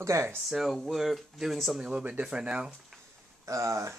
Okay, so we're doing something a little bit different now. Uh,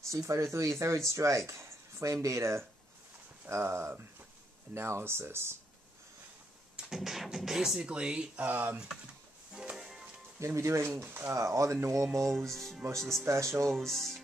Street Fighter 3 Third Strike frame data uh, analysis. Basically, um, going to be doing uh, all the normals, most of the specials,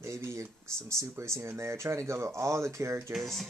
maybe some supers here and there. Trying to go over all the characters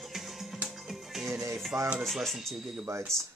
in a file that's less than 2 gigabytes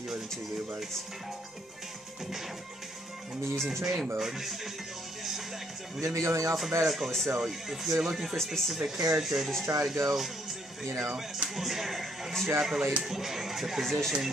fewer than 2 gigabytes. And be using training mode. I'm going to be going alphabetical, so if you're looking for a specific character, just try to go, you know, extrapolate the position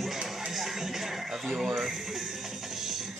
of your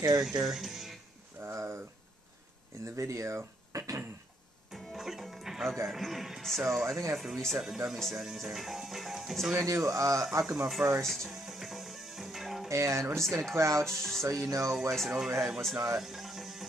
character uh, in the video. okay, so I think I have to reset the dummy settings here. So we're to do uh, Akuma first. And we're just to crouch so you know what's an overhead, what's not,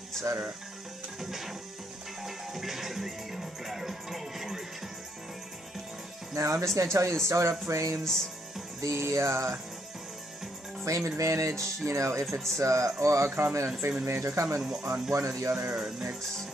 etc. Now I'm just to tell you the startup frames, the uh, frame advantage, you know, if it's, uh, or I'll comment on frame advantage, I'll comment on one or the other, or mix.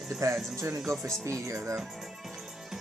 It depends. I'm just going to go for speed here, though.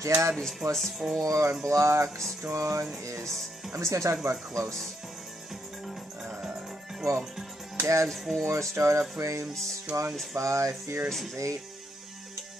Jab is plus 4 on block, strong is, I'm just to talk about close well, Jab's 4, startup frames, strong is 5, fierce is 8,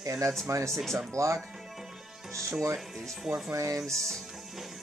and that's minus 6 on block. Short is 4 frames,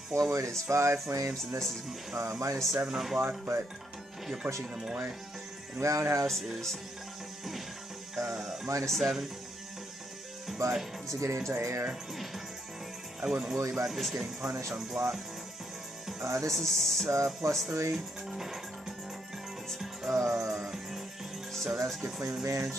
forward is 5 frames, and this is uh, minus 7 on block, but you're pushing them away. And roundhouse is uh, minus 7, but it's a good anti-air. I wouldn't worry about this getting punished on block. Uh, this is uh, plus 3, um, so that's good flame advantage.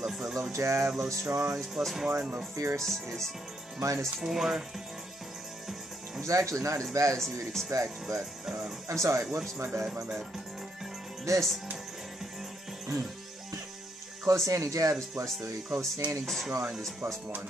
Low for low jab, low strong is plus one, low fierce is minus four. Which is actually not as bad as you would expect, but um, I'm sorry. Whoops, my bad, my bad. This close standing jab is plus three. Close standing strong is plus one.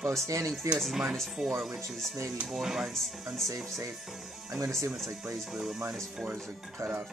Close standing fierce is minus four, which is maybe borderline unsafe. Safe. I'm gonna assume it's like BlazBlue, where minus four is a cutoff.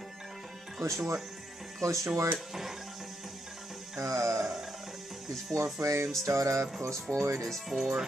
Close short, close short uh, is four frames. Start up, close forward is four,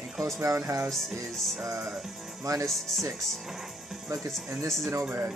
and close roundhouse is uh, minus six. Look, it's, and this is an overhead.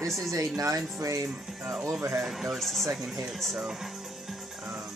This is a nine frame uh, overhead, though it's the second hit, so um,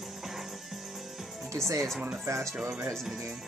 you could say it's one of the faster overheads in the game.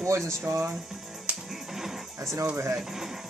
And strong. That's an overhead.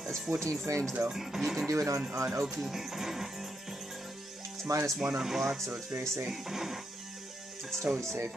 That's 14 frames though. You can do it on, on Oki. It's minus one on block, so it's very safe. It's totally safe.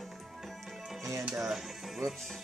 And, uh, whoops.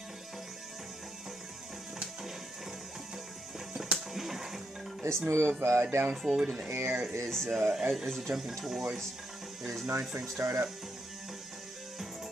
This move, uh, down forward in the air, is, uh, as, you're jumping towards, is 9 frame startup.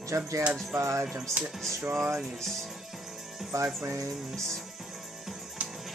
Jump jabs 5, jump strong is 5 frames,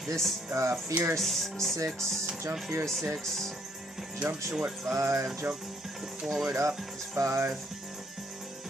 this uh, Fierce 6, jump Fierce 6, jump short 5, jump forward up is 5,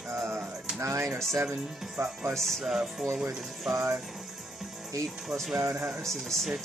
uh, 9 or 7 five plus uh, forward is 5, 8 plus roundhouse is a 6,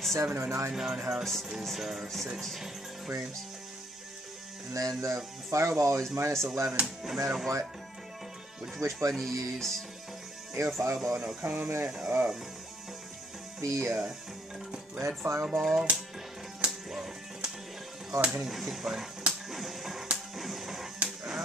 7 or 9 roundhouse is uh, 6 frames. And then the, the fireball is minus 11 no matter what, which, which button you use. Air fireball, no comment. Um, the uh, red fireball. Whoa. Oh, I'm hitting the kick button.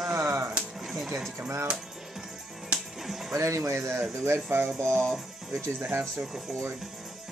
Ah, can't get it to come out. But anyway, the, the red fireball, which is the half circle forward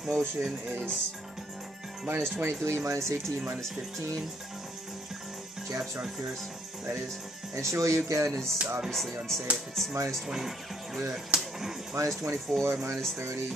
motion, is minus 23, minus 18, minus 15. Jab strong fierce, that is. And Shoryuken is obviously unsafe. It's minus 20, minus 24, minus 30,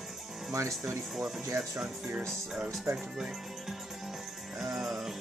minus 34 for Jab Strong Fierce, uh, respectively. Um,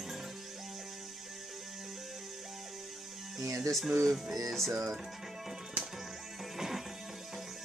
and this move is uh,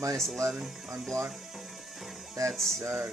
minus 11 on block. That's uh,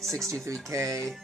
63k,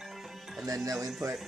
and then no input.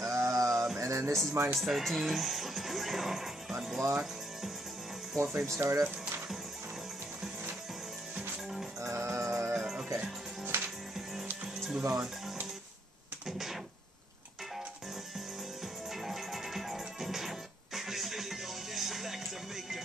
Um, and then this is minus 13 on block. Four frame startup. Move on.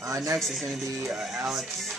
Uh, next is going to be uh, Alex.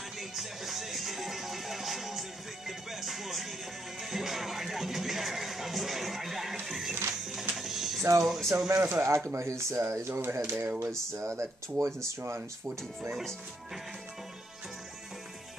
So, so remember for Akuma, his uh, his overhead there was uh, that towards and strong, 14 frames.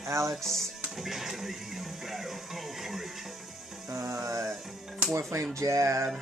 Alex, uh, four flame jab.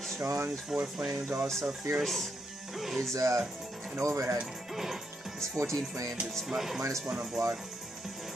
Strong is four flames also. Fierce is uh, an overhead. It's 14 flames. It's mi minus one on block.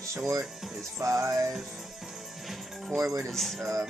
Short is five. Forward is uh,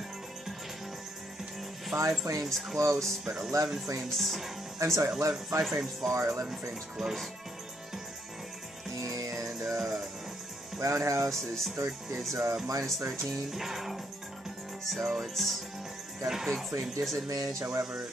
five flames close, but 11 flames. I'm sorry, 11, five frames far, 11 frames close. Roundhouse is thir- is uh, minus 13. So it's got a big flame disadvantage. However,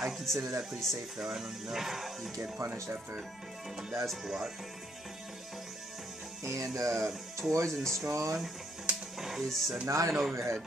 I consider that pretty safe though. I don't know if you get punished after that's blocked. And uh, towards and strong is uh, not an overhead.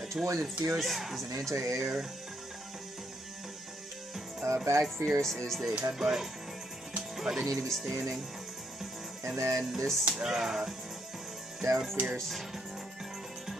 Uh, towards and fierce is an anti-air. Uh, back fierce is the headbutt, but they need to be standing. And then this uh, down fierce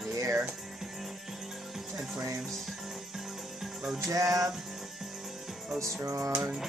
in the air, 10 frames. Low jab, low strong.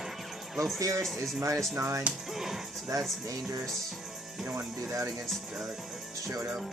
Low fierce is minus 9, so that's dangerous. You don't want to do that against uh, Shoto.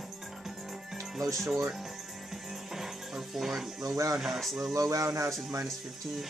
Low short, low forward, low roundhouse. Low, low roundhouse is minus 15,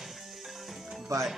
but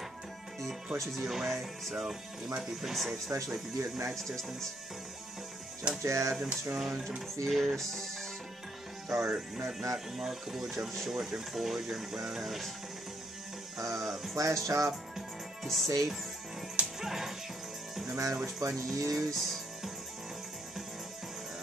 pushes you away, so you might be pretty safe, especially if you do it max distance. Jump jab, jump strong, jump fierce, or not, not remarkable, jump short, jump forward, jump roundhouse. Uh, flash chop is safe, no matter which button you use.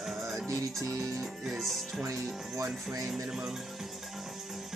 Uh, DDT is 21 frame minimum.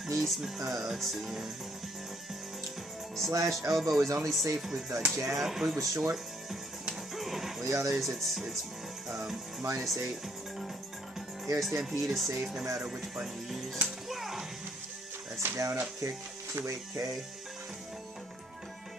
Knee, uh, let's see here. Slash elbow is only safe with uh, jab, with short. With the others, it's it's um, minus eight. Air stampede is safe no matter which button you use. That's down up kick, 28k.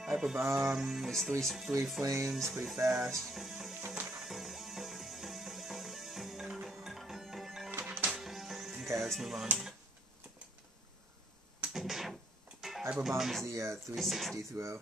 Hyper bomb is three three flames, pretty fast. Okay, let's move on. Hyper bomb is the uh, 360 throw.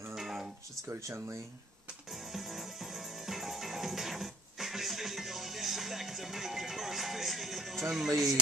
Um, let's go to Chun Li. Chun Li,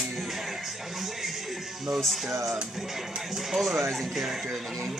most um, polarizing character in the game.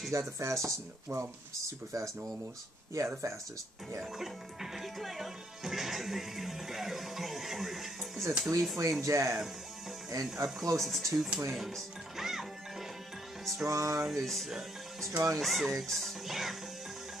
She's got the fastest, well, super fast normals. Yeah, the fastest. Yeah. It's a three flame jab, and up close it's two flames. Strong is uh, strong is six.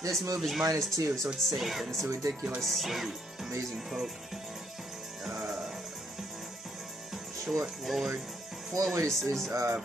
This move is minus two, so it's safe, and it's a ridiculously amazing poke. Uh, short, forward. Forward is, is uh,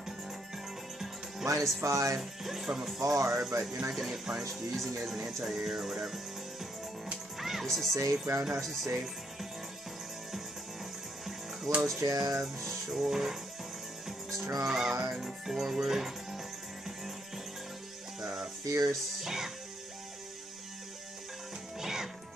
minus five from afar, but you're not going to get punished. You're using it as an anti-air or whatever. This is safe. Roundhouse is safe. Close jab, short, strong, forward, uh, fierce,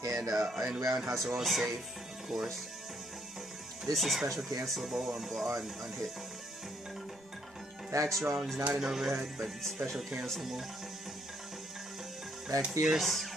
and uh, and roundhouse are all safe, of course. This is special cancelable on on, on hit. Back strong is not an overhead, but it's special cancelable. Back fierce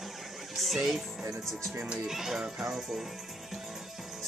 safe and it's extremely uh, powerful.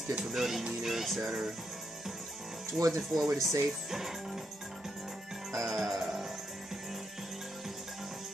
Building meter, etc. Towards and forward is safe. Uh,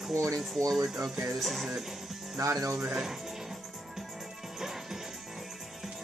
quoting forward, okay, this is a, not an overhead.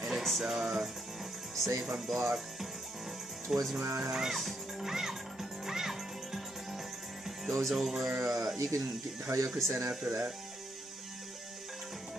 And it's uh, safe on block. Towards and roundhouse. Goes over, uh, you can get Hoyokusen after that.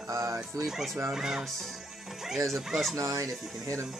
Uh, 3 plus roundhouse. There's a plus 9 if you can hit them,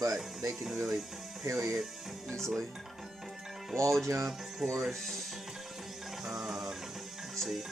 but they can really parry it easily. Wall jump, of course. Um, let's see.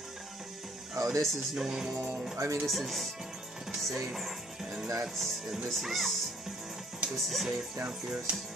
Oh, this is normal. I mean, this is safe, and that's and this is this is safe. Down fierce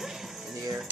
in the air.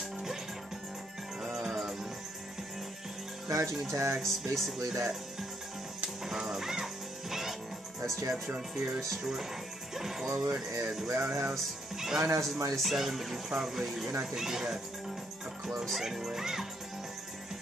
Um, crouching attacks, basically that. Um, that's jab, strong, fierce, short, forward, and roundhouse. Roundhouse is minus seven, but you probably you're not gonna do that up close anyway.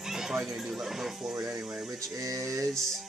You're probably gonna do low, low forward anyway, which is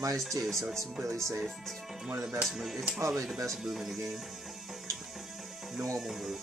minus two, so it's completely safe. It's one of the best moves. It's probably the best move in the game. Normal move,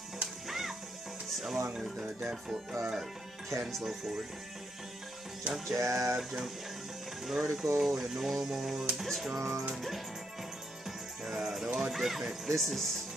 it's along with uh, Dan for uh, Ken's low forward. Jump jab, jump vertical, and normal, strong. Uh, they're all different. This is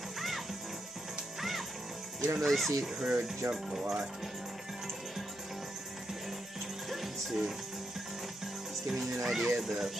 you don't really see her jump a lot. Let's see. Just giving you an idea of the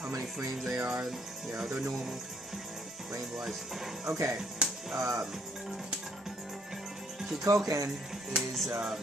how many frames they are. You know, they're normal frame wise. Okay. Um, Kikoken is um,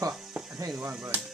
I think the wrong button.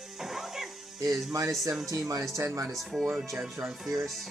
Is minus 17, minus 10, minus 4, jab strong fierce.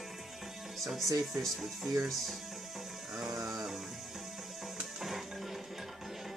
So it's safest with fierce. Um,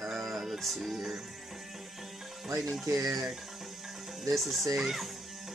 uh, let's see here. Lightning kick. This is safe.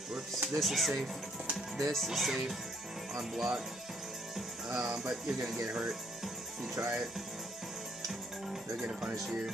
Whoops. This is safe. This is safe on block. Um, but you're gonna get hurt if you try it. They're gonna punish you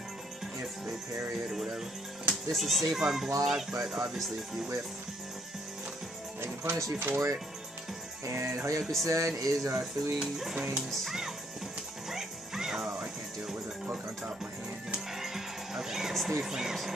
if they parry it or whatever. This is safe on block, but obviously if you whiff, they can punish you for it. And Hyakusen is uh, three frames. Oh, I can't do it with a hook on top of my hand here. Okay, it's three frames.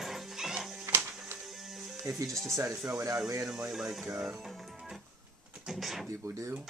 If you just decide to throw it out randomly like uh, some people do.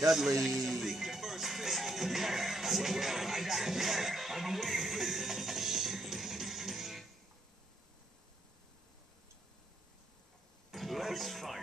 Dudley. Let's fight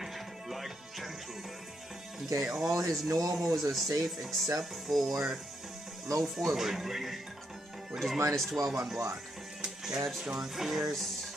like gentlemen. Okay, all his normals are safe except for low forward, which is minus 12 on block. Jab, strong, fierce,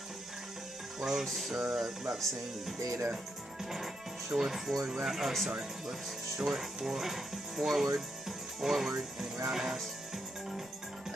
close, uh, about same data. Short, forward, round, oh sorry, whoops. Short, for, forward, forward, and roundhouse.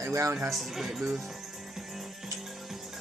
And roundhouse is a great move.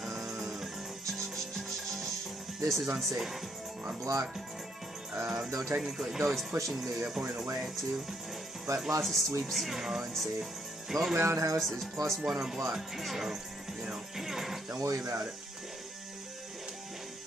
Um, this is unsafe on block. Uh, though technically, though he's pushing the opponent away too, but lots of sweeps, you know, and unsafe. Low roundhouse is plus one on block, so you know, don't worry about it.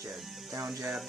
Jab, down jab,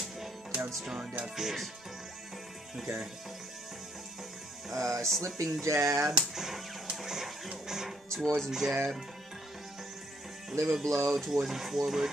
down strong, down fierce. Okay. Uh, slipping jab, towards and jab, liver blow towards and forward,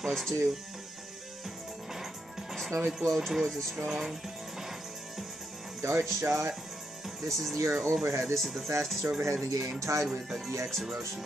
plus two. Stomach blow towards the strong. Dart shot. This is your overhead. This is the fastest overhead in the game, tied with uh, EX Orochi.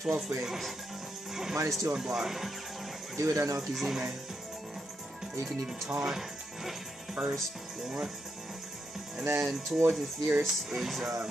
12 frames. Minus 2 on block. Do it on Okizeme. You can even taunt first if you want. And then towards and fierce is um,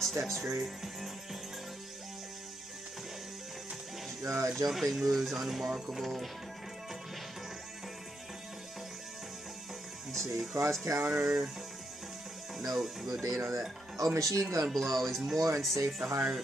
step straight. Uh, jumping moves unremarkable. Let's see, cross counter. No, no date on that. Oh, machine gun blow is more unsafe the higher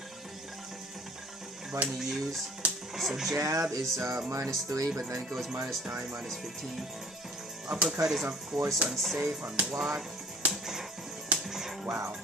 button you use. So jab is uh, minus three, but then it goes minus nine, minus fifteen. Uppercut is of course unsafe on block. Wow.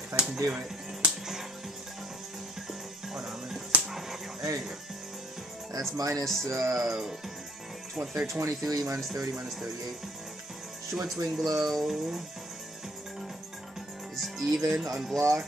If I can do it. Hold on, there you go. That's minus uh, 20, 23, minus 30, minus 38. Short swing blow is even on block.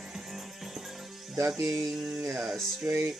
Ducking uh, straight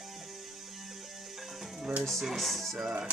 versus uh,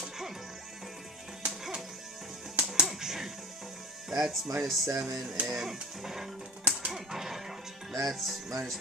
that's minus seven and that's minus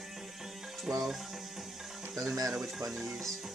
12. Doesn't matter which button you use.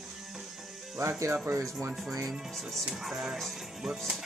Rocket upper is one frame, so it's super fast. Whoops.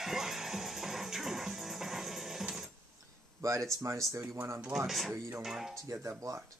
But it's minus 31 on block, so you don't want to get that blocked.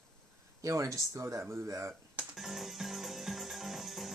You don't want to just throw that move out.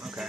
Okay.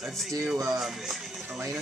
Let's do um, Elena.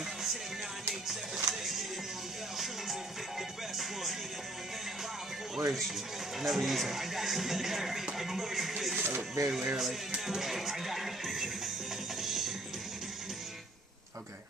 Where is she? I never use her. Oh, very rarely. Okay.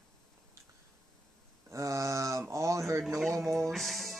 Um, all her normals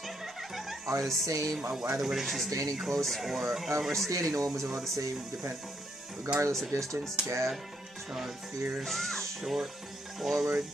are the same, uh, either whether she's standing close or uh, or standing normals are all the same, depend regardless of distance. Jab, strong, fierce, short, forward,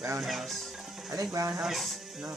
roundhouse. I think roundhouse. No,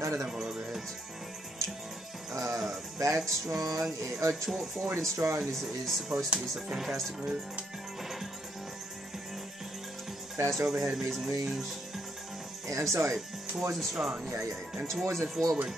none of them are overheads. Uh, back strong, uh, forward and strong is, is supposed to be a fantastic move. Fast overhead, amazing range. And I'm sorry, towards and strong, yeah, yeah. And towards and forward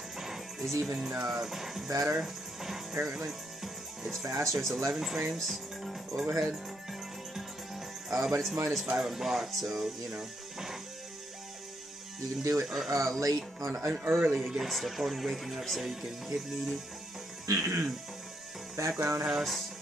is even uh, better, apparently. It's faster, it's 11 frames overhead. Uh, but it's minus 5 on block, so, you know. You can do it uh, late on uh, early against the opponent waking up, so you can hit meaty. Back roundhouse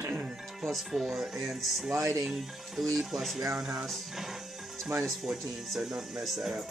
plus four, and sliding three plus roundhouse. It's minus 14, so don't mess that up.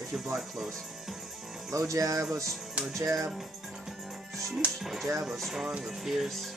If you're block close. Low jab, low, low jab. Sheesh. Low jab, low strong, low fierce.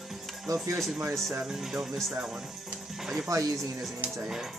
Low fierce is minus seven. Don't miss that one. You're probably using it as an anti-air.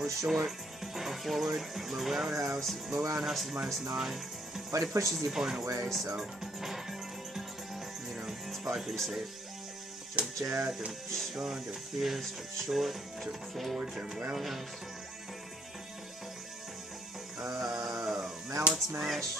Or short, or forward, low roundhouse. Low roundhouse is minus 9. But it pushes the opponent away, so, you know, it's probably pretty safe. Jump jab, jump strong, jump fierce, jump short, jump forward, jump roundhouse. Uh, mallet smash.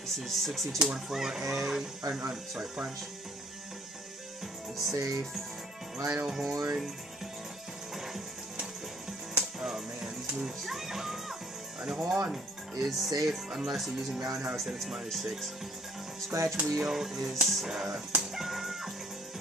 This is 6214A. Or, no, sorry, punch safe. Rhino horn. Oh man, these moves. Rhino horn is safe unless you're using roundhouse, then it's minus six. Scratch wheel is uh,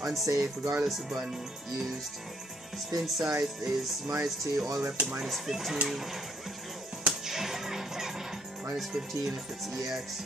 unsafe regardless of button used. Spin scythe is minus two all the way up to minus 15. Minus 15 if it's EX.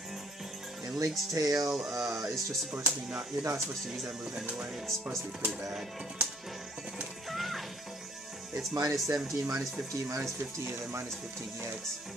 And Lynx Tail uh, is just supposed to be not. You're not supposed to use that move anyway. It's supposed to be pretty bad. It's minus 17, minus 15, minus 15, and then minus 15 EX.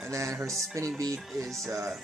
And then her spinning beat is. Uh,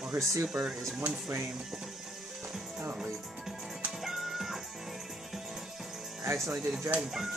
well, her super is one frame. Oh, wait. I accidentally did a Dragon Punch.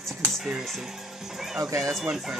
It's conspiracy. Okay, that's one frame.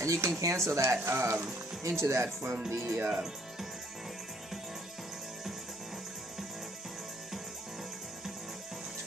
And you can cancel that um, into that from the uh,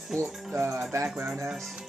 full, uh, back roundhouse.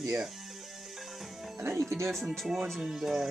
Yeah. And then you could do it from towards and, uh,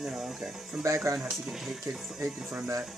no, okay. From back roundhouse, you can hit, hit, hit confirm that.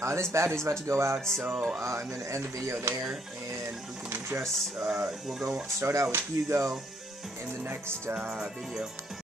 Uh, this battery's about to go out, so uh, I'm going to end the video there, just, uh, we'll go start out with Hugo in the next uh, video.